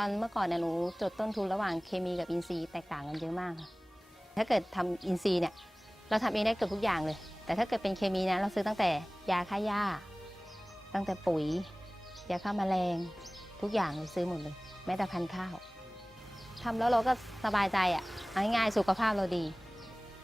ตอนเมื่อก่อนเนี่ยหนูจดต้นทุนระหว่างเคมีกับอินทรีย์แตกต่างกันเยอะมากค่ะถ้าเกิดทำอินทรีย์เนี่ยเราทำเองได้เกือบทุกอย่างเลย แต่ถ้าเกิดเป็นเคมีนะเราซื้อตั้งแต่ยาฆ่าหญ้า ตั้งแต่ปุ๋ย ยาฆ่าแมลง ทุกอย่างเราซื้อหมดเลย แม้แต่พันธุ์ข้าวทำแล้วเราก็สบายใจอะง่ายๆสุขภาพเราดี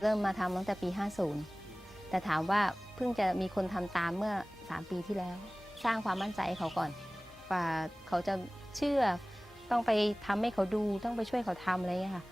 เริ่มมาทำตั้งแต่ปี 50 แต่ถามว่าเพิ่งจะมีคนทำตามเมื่อ 3 ปีที่แล้ว สร้างความมั่นใจให้เขาก่อนกว่าเขาจะเชื่อ ต้องไปทำให้เขาดูต้องไปช่วยเขาทำอะไรเงี้ยค่ะ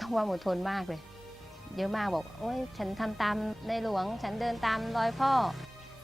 ต้องความอดทนมากเลย เยอะมากบอกโอ้ยฉันทำตามในหลวง ฉันเดินตามรอยพ่อ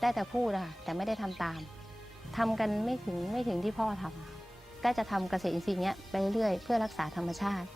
ได้แต่พูดอะค่ะแต่ไม่ได้ทำตามทำกันไม่ถึงไม่ถึงที่พ่อทำอะก็จะทำเกษตรอินทรีย์เนี้ยไปเรื่อยเพื่อรักษาธรรมชาติ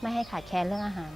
ไม่ให้ขาดแคลนเรื่องอาหาร